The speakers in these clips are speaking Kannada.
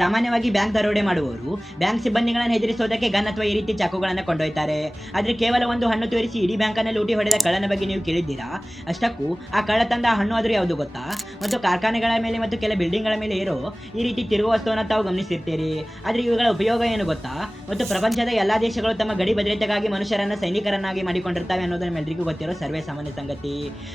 ಸಾಮಾನ್ಯವಾಗಿ ಬ್ಯಾಂಕ್ ದರೋಡೆ ಮಾಡುವವರು ಬ್ಯಾಂಕ್ ಸಿಬ್ಬಂದಿಗಳನ್ನು ಹೆದರಿಸೋದಕ್ಕೆ ಗನ್ ಅಥವಾ ಈ ರೀತಿ ಚಾಕುಗಳನ್ನು ಕೊಂಡೊಯ್ತಾರೆ. ಆದರೆ ಕೇವಲ ಒಂದು ಹಣ್ಣು ತೋರಿಸಿ ಇಡೀ ಬ್ಯಾಂಕನ್ನು ಲೂಟಿ ಹೊಡೆದ ಕಳ್ಳನ ಬಗ್ಗೆ ನೀವು ಕೇಳಿದ್ದೀರಾ? ಅಷ್ಟಕ್ಕೂ ಆ ಕಳ್ಳ ತಂದ ಹಣ್ಣು ಆದರೂ ಯಾವುದು ಗೊತ್ತಾ? ಮತ್ತು ಕಾರ್ಖಾನೆಗಳ ಮೇಲೆ ಮತ್ತು ಕೆಲ ಬಿಲ್ಡಿಂಗ್ಗಳ ಮೇಲೆ ಇರೋ ಈ ರೀತಿ ತಿರುವ ವಸ್ತುವನ್ನು ತಾವು ಗಮನಿಸಿರ್ತೀರಿ. ಆದರೆ ಇವುಗಳ ಉಪಯೋಗ ಏನು ಗೊತ್ತಾ? ಮತ್ತು ಪ್ರಪಂಚದ ಎಲ್ಲಾ ದೇಶಗಳು ತಮ್ಮ ಗಡಿ ಭದ್ರತೆಗಾಗಿ ಮನುಷ್ಯರನ್ನ ಸೈನಿಕರನ್ನಾಗಿ ಮಾಡಿಕೊಂಡಿರ್ತವೆ ಅನ್ನೋದು ನಮ್ಮೆಲ್ಲರಿಗೂ ಗೊತ್ತಿರೋ ಸರ್ವೇ ಸಾಮಾನ್ಯ ಸಂಗತಿ.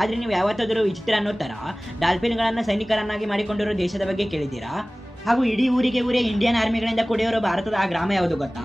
ಆದರೆ ನೀವು ಯಾವತ್ತಾದರೂ ವಿಚಿತ್ರ ಅನ್ನೋ ಥರ ಡಾಲ್ಫಿನ್ಗಳನ್ನು ಸೈನಿಕರನ್ನಾಗಿ ಮಾಡಿಕೊಂಡಿರೋ ದೇಶದ ಬಗ್ಗೆ ಕೇಳಿದ್ದೀರಾ? ಹಾಗೂ ಇಡೀ ಊರಿಗೆ ಊರೇ ಇಂಡಿಯನ್ ಆರ್ಮಿಗಳಿಂದ ಕೂಡಿರೋ ಭಾರತದ ಆ ಗ್ರಾಮ ಯಾವುದು ಗೊತ್ತಾ?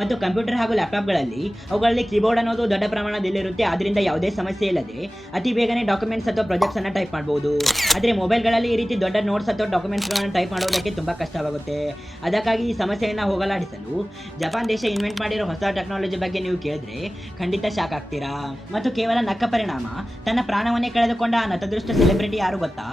ಮತ್ತು ಕಂಪ್ಯೂಟರ್ ಹಾಗೂ ಲ್ಯಾಪ್ಟಾಪ್ಗಳಲ್ಲಿ ಅವುಗಳಲ್ಲಿ ಕೀಬೋರ್ಡ್ ಅನ್ನೋದು ದೊಡ್ಡ ಪ್ರಮಾಣದಲ್ಲಿರುತ್ತೆ. ಆದ್ರಿಂದ ಯಾವುದೇ ಸಮಸ್ಯೆ ಇಲ್ಲದೆ ಅತಿ ಬೇಗನೆ ಡಾಕ್ಯುಮೆಂಟ್ಸ್ ಅಥವಾ ಪ್ರಾಜೆಕ್ಟ್ಸ್ ಅನ್ನ ಟೈಪ್ ಮಾಡಬಹುದು ಆದರೆ ಮೊಬೈಲ್ಗಳಲ್ಲಿ ಈ ರೀತಿ ದೊಡ್ಡ ನೋಟ್ಸ್ ಅಥವಾ ಡಾಕ್ಯುಮೆಂಟ್ಸ್ಗಳನ್ನು ಟೈಪ್ ಮಾಡೋದಕ್ಕೆ ತುಂಬಾ ಕಷ್ಟವಾಗುತ್ತೆ. ಅದಕ್ಕಾಗಿ ಈ ಸಮಸ್ಯೆಯನ್ನು ಹೋಗಲಾಡಿಸಲು ಜಪಾನ್ ದೇಶ ಇನ್ವೆಂಟ್ ಮಾಡಿರೋ ಹೊಸ ಟೆಕ್ನಾಲಜಿ ಬಗ್ಗೆ ನೀವು ಕೇಳಿದ್ರೆ ಖಂಡಿತ ಶಾಕ್ ಆಗ್ತೀರಾ. ಮತ್ತು ಕೇವಲ ನಕ್ಕ ಪರಿಣಾಮ, ತನ್ನ ಪ್ರಾಣವನ್ನೇ ಕಳೆದುಕೊಂಡ ಆ ನತದೃಷ್ಟ ಸೆಲೆಬ್ರಿಟಿ ಯಾರು ಗೊತ್ತಾ?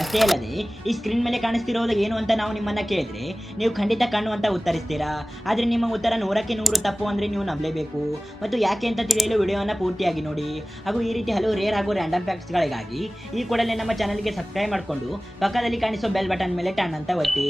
ಅಷ್ಟೇ ಅಲ್ಲದೆ, ಈ ಸ್ಕ್ರೀನ್ ಮೇಲೆ ಕಾಣಿಸ್ತಿರೋದು ಏನು ಅಂತ ನಾವು ನಿಮ್ಮನ್ನ ಕೇಳಿದ್ರೆ, ನೀವು ಖಂಡಿತ ಕಣ್ಣು ಅಂತ ಉತ್ತರಿಸ್ತೀರಾ? ಆದರೆ ನಿಮ್ಮ ಉತ್ತರ ನೂರಕ್ಕೆ ನೂರು ತಪ್ಪು ಅಂದ್ರೆ ನೀವು ನಂಬಲೇಬೇಕು. ಮತ್ತು ಯಾಕೆ ಅಂತ ತಿಳಿಯಲು ವಿಡಿಯೋನ ಪೂರ್ತಿಯಾಗಿ ನೋಡಿ. ಹಾಗೂ ಈ ರೀತಿ ಹಲವು ರೇರ್ ಹಾಗೂ ರ್ಯಾಂಡಮ್ ಫ್ಯಾಕ್ಟ್ಸ್ಗಳಿಗಾಗಿ ಈ ಕೂಡಲೇ ನಮ್ಮ ಚಾನಲ್ಗೆ ಸಬ್ಸ್ಕ್ರೈಬ್ ಮಾಡಿಕೊಂಡು, ಪಕ್ಕದಲ್ಲಿ ಕಾಣಿಸೋ ಬೆಲ್ ಬಟನ್ ಮೇಲೆ ಟನ್ ಅಂತ ಒತ್ತಿ.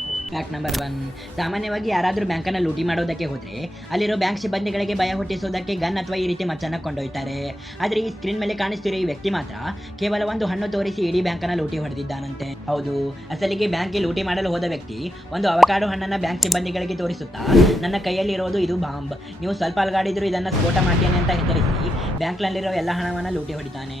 ಫ್ಯಾಕ್ಟ್ ನಂಬರ್ ಒನ್ ಸಾಮಾನ್ಯವಾಗಿ ಯಾರಾದರೂ ಬ್ಯಾಂಕನ್ನು ಲೂಟಿ ಮಾಡೋದಕ್ಕೆ ಹೋದರೆ, ಅಲ್ಲಿರೋ ಬ್ಯಾಂಕ್ ಸಿಬ್ಬಂದಿಗಳಿಗೆ ಭಯ ಹುಟ್ಟಿಸೋದಕ್ಕೆ ಗನ್ ಅಥವಾ ಈ ರೀತಿ ಮಚ್ಚನ್ನ ಕೊಂಡೊಯ್ತಾರೆ. ಆದರೆ ಈ ಸ್ಕ್ರೀನ್ ಮೇಲೆ ಕಾಣಿಸ್ತಿರೋ ಈ ವ್ಯಕ್ತಿ ಮಾತ್ರ ಕೇವಲ ಒಂದು ಹಣ್ಣು ತೋರಿಸಿ ಇಡೀ ಬ್ಯಾಂಕನ್ನು ಲೂಟಿ ಹೊಡೆದಿದ್ದಾನಂತೆ. ಹೌದು, ಅಸಲಿಗೆ ಬ್ಯಾಂಕ್ಗೆ ಲೂಟಿ ಮಾಡಲು ಹೋದ ವ್ಯಕ್ತಿ ಒಂದು ಅವಕಾಡು ಹಣ್ಣನ್ನು ಬ್ಯಾಂಕ್ ಸಿಬ್ಬಂದಿಗಳಿಗೆ ತೋರಿಸುತ್ತಾ, ನನ್ನ ಕೈಯಲ್ಲಿರೋದು ಇದು ಬಾಂಬ್. ನೀವು ಸ್ವಲ್ಪ ಅಲ್ಗಾಡಿದ್ರು ಇದನ್ನ ಸ್ಫೋಟ ಮಾಡ್ತೇನೆ ಅಂತ ಹೆದರಿಸಿ ಬ್ಯಾಂಕ್ನಲ್ಲಿರೋ ಎಲ್ಲ ಹಣವನ್ನ ಲೂಟಿ ಹೊಡಿತಾನೆ.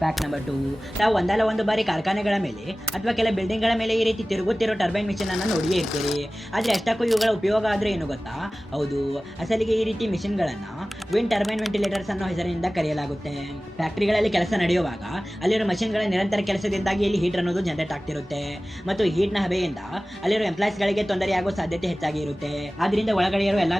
ಫ್ಯಾಕ್ಟ್ ನಂಬರ್ ಟು ತಾವು ಒಂದಲ್ಲ ಒಂದು ಬಾರಿ ಕಾರ್ಖಾನೆಗಳ ಮೇಲೆ ಅಥವಾ ಕೆಲ ಬಿಲ್ಡಿಂಗ್ಗಳ ಮೇಲೆ ಈ ರೀತಿ ತಿರುಗುತ್ತಿರೋ ಟರ್ಬೈನ್ ಮಿಷನ್ ಅನ್ನು ನೋಡಿಯೇ ಇರ್ತೀರಿ ಆದರೆ ಅಷ್ಟಕ್ಕೂ ಇವುಗಳ ಉಪಯೋಗ ಆದ್ರೆ ಏನು ಗೊತ್ತಾ? ಹೌದು, ಅಸಲಿಗೆ ಈ ರೀತಿ ಮಿಷಿನ್ಗಳನ್ನು ವಿಂಡ್ ಟರ್ಬೈನ್ ವೆಂಟಿಲೇಟರ್ಸ್ ಅನ್ನೋ ಹೆಸರಿನಿಂದ ಕರೆಯಲಾಗುತ್ತೆ. ಫ್ಯಾಕ್ಟರಿಗಳಲ್ಲಿ ಕೆಲಸ ನಡೆಯುವಾಗ ಅಲ್ಲಿರೋ ಮಷಿನ್ಗಳ ನಿರಂತರ ಕೆಲಸದಿಂದಾಗಿ ಇಲ್ಲಿ ಹೀಟ್ ಅನ್ನೋದು ಜನರೇಟ್ ಆಗ್ತಿರುತ್ತೆ. ಮತ್ತು ಹೀಟ್ನ ಹಬೆಯಿಂದ ಅಲ್ಲಿರೋ ಎಂಪ್ಲಾಯ್ಸ್ಗಳಿಗೆ ತೊಂದರೆಯಾಗೋ ಸಾಧ್ಯತೆ ಹೆಚ್ಚಾಗಿ ಇರುತ್ತೆ. ಆದ್ದರಿಂದ ಒಳಗಡೆ ಇರೋ ಎಲ್ಲ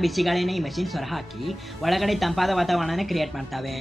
ಬಿಸಿಗಳೇನೇ ಈ ಮಷಿನ್ ಹೊರಹಾಕಿ ಒಳಗಡೆ ತಂಪಾದ ವಾತಾವರಣನೇ ಕ್ರಿಯೇಟ್ ಮಾಡ್ತವೆ.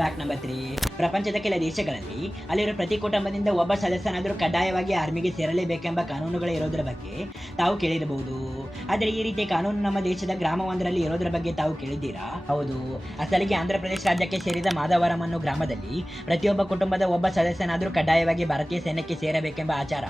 ಫ್ಯಾಕ್ಟ್ ನಂಬರ್ ತ್ರೀ ಪ್ರಪಂಚದ ಕೆಲ ದೇಶಗಳಲ್ಲಿ ಅಲ್ಲಿರೋ ಪ್ರತಿ ಕುಟುಂಬದಿಂದ ಒಬ್ಬ ಸದಸ್ಯನಾದರೂ ಕಡ್ಡಾಯವಾಗಿ ಆರ್ಮಿಗೆ ಸೇರಲೇಬೇಕೆಂಬ ಕಾನೂನುಗಳು ಇರೋದ್ರ ಬಗ್ಗೆ ತಾವು ಕೇಳಿರಬಹುದು. ಆದರೆ ಈ ರೀತಿಯ ಕಾನೂನು ನಮ್ಮ ದೇಶದ ಗ್ರಾಮವೊಂದರಲ್ಲಿ ಇರೋದ್ರ ಬಗ್ಗೆ ತಾವು ಕೇಳಿದ್ದೀರಾ? ಹೌದು. ಅಸಲಿಗೆ ಆಂಧ್ರ ಪ್ರದೇಶ ರಾಜ್ಯಕ್ಕೆ ಸೇರಿದ ಮಾಧವರಂ ಅನ್ನೋ ಗ್ರಾಮದಲ್ಲಿ ಪ್ರತಿಯೊಬ್ಬ ಕುಟುಂಬದ ಒಬ್ಬ ಸದಸ್ಯನಾದರೂ ಕಡ್ಡಾಯವಾಗಿ ಭಾರತೀಯ ಸೈನ್ಯಕ್ಕೆ ಸೇರಬೇಕೆಂಬ ಆಚಾರ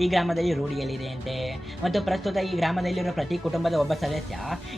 ಈ ಗ್ರಾಮದಲ್ಲಿ ರೂಢಿಯಲ್ಲಿದೆ ಅಂತೆ. ಮತ್ತು ಪ್ರಸ್ತುತ ಈ ಗ್ರಾಮದಲ್ಲಿರುವ ಪ್ರತಿ ಕುಟುಂಬದ ಒಬ್ಬ ಸದಸ್ಯ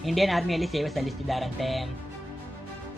ಇಂಡಿಯನ್ ಆರ್ಮಿಯಲ್ಲಿ ಸೇವೆ ಸಲ್ಲಿಸ್ತಿದ್ದಾರಂತೆ.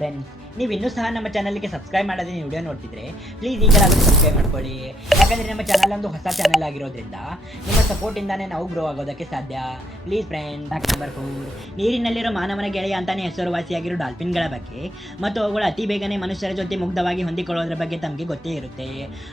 ಫ್ರೆಂಡ್ಸ್ ನೀವು ಇನ್ನೂ ಸಹ ನಮ್ಮ ಚಾನಲ್ಗೆ ಸಬ್ಸ್ಕ್ರೈಬ್ ಮಾಡೋದೇ ನೀವು ವಿಡಿಯೋ ನೋಡ್ತಿದ್ರೆ ಪ್ಲೀಸ್ ಈಗಲಾದರೂ ಸಬ್ಸ್ಕ್ರೈಬ್ ಮಾಡ್ಕೊಳ್ಳಿ. ಯಾಕಂದರೆ ನಮ್ಮ ಚಾನಲ್ ಒಂದು ಹೊಸ ಚಾನಲ್ ಆಗಿರೋದ್ರಿಂದ ನಿಮ್ಮ ಸಪೋರ್ಟಿಂದಾನೇ ನಾವು ಗ್ರೋ ಆಗೋದಕ್ಕೆ ಸಾಧ್ಯ. Please friend fact number four ನೀರಿನಲ್ಲಿರೋ ಮಾನವನ ಗೆಳೆಯ ಅಂತಾನೆ ಹೆಸರುವಾಸಿಯಾಗಿರೋ ಡಾಲ್ಫಿನ್ಗಳ ಬಗ್ಗೆ ಮತ್ತು ಅವುಗಳು ಅತಿ ಬೇಗನೆ ಮನುಷ್ಯರ ಜೊತೆ ಮುಗ್ಧವಾಗಿ ಹೊಂದಿಕೊಳ್ಳೋದ್ರ ಬಗ್ಗೆ ತಮಗೆ ಗೊತ್ತೇ ಇರುತ್ತೆ.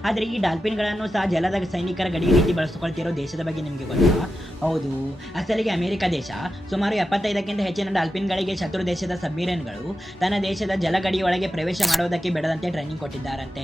ಆದರೆ ಈ ಡಾಲ್ಫಿನ್ಗಳನ್ನು ಸಹ ಜಲದ ಸೈನಿಕರ ಗಡಿ ರೀತಿ ಬಳಸಿಕೊಳ್ತಿರೋ ದೇಶದ ಬಗ್ಗೆ ನಿಮಗೆ ಗೊತ್ತಾ? ಹೌದು. ಅಸಲಿಗೆ ಅಮೆರಿಕ ದೇಶ ಸುಮಾರು ಎಪ್ಪತ್ತೈದಕ್ಕಿಂತ ಹೆಚ್ಚಿನ ಡಾಲ್ಫಿನ್ಗಳಿಗೆ ಶತ್ರು ದೇಶದ ಸಬ್ಮಿರನ್ಗಳು ತನ್ನ ದೇಶದ ಜಲಗಡಿಯೊಳಗೆ ಪ್ರವೇಶ ಮಾಡೋದಕ್ಕೆ ಬಿಡದಂತೆ ಟ್ರೈನಿಂಗ್ ಕೊಟ್ಟಿದ್ದಾರಂತೆ.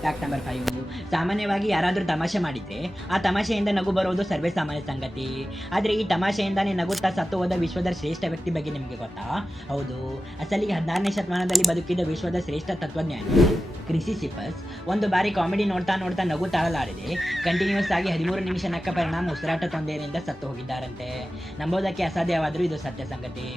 ಫ್ಯಾಕ್ಟ್ ನಂಬರ್ ಫೈವ್ ಸಾಮಾನ್ಯವಾಗಿ ಯಾರಾದರೂ ತಮಾಷೆ ಮಾಡಿದ್ರೆ, ಆ ತಮಾಷೆಯಿಂದ ನಗು ಬರೋದು ಸರ್ವೇ ಸಾಮಾನ್ಯ ಸಂಗತಿ. ಆದರೆ ಈ ತಮಾಷೆಯಿಂದಾನೇ ನಗುತ್ತಾ ಸತ್ತು ಹೋದ ವಿಶ್ವದ ಶ್ರೇಷ್ಠ ವ್ಯಕ್ತಿ ಬಗ್ಗೆ ನಿಮಗೆ ಗೊತ್ತಾ? ಹೌದು. ಅಸಲಿಗೆ ಹದಿನಾರನೇ ಶತಮಾನದಲ್ಲಿ ಬದುಕಿದ ವಿಶ್ವದ ಶ್ರೇಷ್ಠ ತತ್ವಜ್ಞಾನಿ ಕ್ರಿಸಿಸಿಪಸ್ ಒಂದು ಬಾರಿ ಕಾಮಿಡಿ ನೋಡ್ತಾ ನೋಡ್ತಾ ನಗು ತಾಳಲಾರದೆ ಕಂಟಿನ್ಯೂಸ್ ಆಗಿ ಹದಿಮೂರು ನಿಮಿಷ ನಕ್ಕ ಪರಿಣಾಮ ಉಸಿರಾಟ ತೊಂದರೆಯಿಂದ ಸತ್ತು ಹೋಗಿದ್ದಾರಂತೆ. ನಂಬೋದಕ್ಕೆ ಅಸಾಧ್ಯವಾದರೂ ಇದು ಸತ್ಯ ಸಂಗತಿ.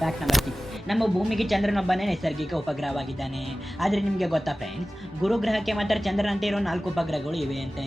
ಫ್ಯಾಕ್ಟ್ ನಂಬರ್ ಸಿಕ್ಸ್ ನಮ್ಮ ಭೂಮಿಗೆ ಚಂದ್ರನೊಬ್ಬನೇ ನೈಸರ್ಗಿಕ ಉಪಗ್ರಹವಾಗಿದ್ದಾನೆ. ಆದರೆ ನಿಮಗೆ ಗೊತ್ತಾ ಫ್ರೆಂಡ್ಸ್ ಗುರುಗ್ರಹಕ್ಕೆ ಮಾತ್ರ ಚಂದ್ರನಂತೆ ಇರೋ ನಾಲ್ಕು ಉಪಗ್ರಹಗಳು ಇವೆ ಅಂತೆ.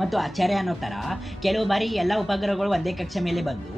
ಮತ್ತು ಆಶ್ಚರ್ಯ ಅನ್ನೋ ಥರ ಕೆಲವು ಬಾರಿ ಎಲ್ಲ ಉಪಗ್ರಹಗಳು ಒಂದೇ ಕಕ್ಷೆ ಮೇಲೆ ಬಂದು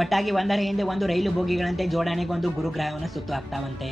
ಒಟ್ಟಾಗಿ ಒಂದರ ಹಿಂದೆ ಒಂದು ರೈಲು ಬೋಗಿಗಳಂತೆ ಜೋಡಣೆಗೊಂದು ಗುರುಗ್ರಹವನ್ನು ಸುತ್ತು ಹಾಕ್ತಾವಂತೆ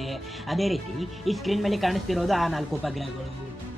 ಅದೇ ರೀತಿ ಈ ಸ್ಕ್ರೀನ್ ಮೇಲೆ ಕಾಣಿಸ್ತಿರೋದು ಆ ನಾಲ್ಕು ಉಪಗ್ರಹಗಳು.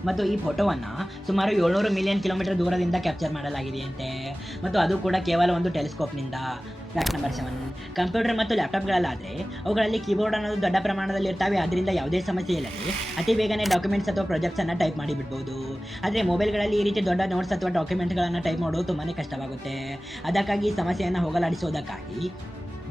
ಮತ್ತು ಈ ಫೋಟೋವನ್ನು ಸುಮಾರು ಏಳ್ನೂರು ಮಿಲಿಯನ್ ಕಿಲೋಮೀಟರ್ ದೂರದಿಂದ ಕ್ಯಾಪ್ಚರ್ ಮಾಡಲಾಗಿದೆಯಂತೆ. ಮತ್ತು ಅದು ಕೂಡ ಕೇವಲ ಒಂದು ಟೆಲಿಸ್ಕೋಪ್ನಿಂದ ಫ್ಯಾಕ್ಟ್ ನಂಬರ್ ಸೆವೆನ್ ಕಂಪ್ಯೂಟರ್ ಮತ್ತು ಲ್ಯಾಪ್ಟಾಪ್ಗಳಲ್ಲಾದರೆ ಅವುಗಳಲ್ಲಿ ಕೀಬೋರ್ಡ್ ಅನ್ನೋದು ದೊಡ್ಡ ಪ್ರಮಾಣದಲ್ಲಿ ಇರ್ತವೆ. ಅದರಿಂದ ಯಾವುದೇ ಸಮಸ್ಯೆ ಇಲ್ಲದೆ ಅತಿ ಬೇಗನೆ ಡಾಕ್ಯುಮೆಂಟ್ಸ್ ಅಥವಾ ಪ್ರಾಜೆಕ್ಟ್ಸನ್ನು ಟೈಪ್ ಮಾಡಿ ಬಿಡ್ಬೋದು. ಆದರೆ ಮೊಬೈಲ್ಗಳಲ್ಲಿ ಈ ರೀತಿ ದೊಡ್ಡ ನೋಟ್ಸ್ ಅಥವಾ ಡಾಕ್ಯುಮೆಂಟ್ಗಳನ್ನು ಟೈಪ್ ಮಾಡೋದು ತುಂಬಾ ಕಷ್ಟವಾಗುತ್ತೆ. ಅದಕ್ಕಾಗಿ ಈ ಸಮಸ್ಯೆಯನ್ನು ಹೋಗಲಾಡಿಸೋದಕ್ಕಾಗಿ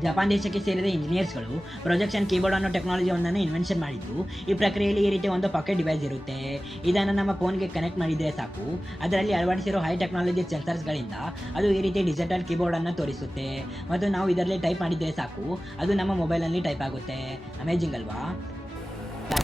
ಜಪಾನ್ ದೇಶಕ್ಕೆ ಸೇರಿದ ಇಂಜಿನಿಯರ್ಸ್ಗಳು ಪ್ರೊಜೆಕ್ಷನ್ ಕೀಬೋರ್ಡ್ ಅನ್ನೋ ಟೆಕ್ನಾಲಜಿ ಒಂದನ್ನು ಇನ್ವೆನ್ಷನ್ ಮಾಡಿದ್ದು. ಈ ಪ್ರಕ್ರಿಯೆಯಲ್ಲಿ ಈ ರೀತಿ ಒಂದು ಪಾಕೆಟ್ ಡಿವೈಸ್ ಇರುತ್ತೆ. ಇದನ್ನು ನಮ್ಮ ಫೋನ್ಗೆ ಕನೆಕ್ಟ್ ಮಾಡಿದರೆ ಸಾಕು. ಅದರಲ್ಲಿ ಅಳವಡಿಸಿರೋ ಹೈ ಟೆಕ್ನಾಲಜಿ ಸೆನ್ಸರ್ಸ್ಗಳಿಂದ ಅದು ಈ ರೀತಿ ಡಿಜಿಟಲ್ ಕೀಬೋರ್ಡನ್ನು ತೋರಿಸುತ್ತೆ. ಮತ್ತು ನಾವು ಇದರಲ್ಲಿ ಟೈಪ್ ಮಾಡಿದರೆ ಸಾಕು. ಅದು ನಮ್ಮ ಮೊಬೈಲಲ್ಲಿ ಟೈಪ್ ಆಗುತ್ತೆ. ಅಮೇಜಿಂಗ್ ಅಲ್ವಾ?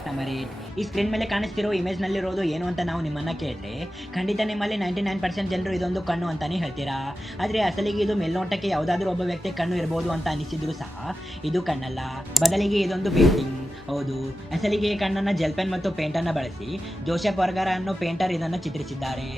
ನಂಬರ್ ಏಟ್ ಈ ಸ್ಕ್ರೀನ್ ಮೇಲೆ ಕಾಣಿಸ್ತಿರೋ ಇಮೇಜ್ ನಲ್ಲಿರೋದು ಏನು ಅಂತ ನಾವು ನಿಮ್ಮನ್ನ ಕೇಳಿದ್ರೆ ಖಂಡಿತ ನಿಮ್ಮಲ್ಲಿ ನೈಂಟಿ ನೈನ್ ಪರ್ಸೆಂಟ್ ಜನರು ಇದೊಂದು ಕಣ್ಣು ಅಂತಾನೆ ಹೇಳ್ತೀರಾ? ಆದ್ರೆ ಅಸಲಿಗೆ ಇದು ಮೇಲ್ನೋಟಕ್ಕೆ ಯಾವುದಾದ್ರೂ ಒಬ್ಬ ವ್ಯಕ್ತಿ ಕಣ್ಣು ಇರಬಹುದು ಅಂತ ಅನಿಸಿದ್ರು ಸಹ ಇದು ಕಣ್ಣಲ್ಲ. ಬದಲಿಗೆ ಇದೊಂದು ಪೇಂಟಿಂಗ್ ಹೌದು. ಅಸಲಿಗೆ ಈ ಕಣ್ಣನ್ನ ಜೆಲ್ ಪೆನ್ ಮತ್ತು ಪೇಂಟ್ ಅನ್ನ ಬಳಸಿ ಜೋಸೆಫ್ ವರ್ಗರ್ ಅನ್ನೋ ಪೇಂಟರ್ ಇದನ್ನ ಚಿತ್ರಿಸಿದ್ದಾರೆ.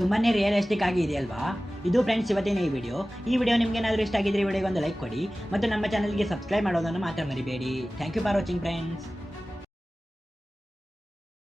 ತುಂಬಾನೇ ರಿಯಲಿಸ್ಟಿಕ್ ಆಗಿ ಇದೆಯಲ್ವಾ? ಇದು ಫ್ರೆಂಡ್ಸ್ ಇವತ್ತಿನ ಈ ವಿಡಿಯೋ ಈ ವಿಡಿಯೋ ನಿಮ್ಗೆ ಏನಾದರೂ ಇಷ್ಟ ಆಗಿದ್ರೆ ವಿಡಿಯೋಗೆ ಒಂದು ಲೈಕ್ ಕೊಡಿ. ಮತ್ತು ನಮ್ಮ ಚಾನಲ್ಗೆ ಸಬ್ಸ್ಕ್ರೈಬ್ ಮಾಡೋದನ್ನು ಮಾತ್ರ ಮರಿಬೇಡಿ. Thank you for watching friends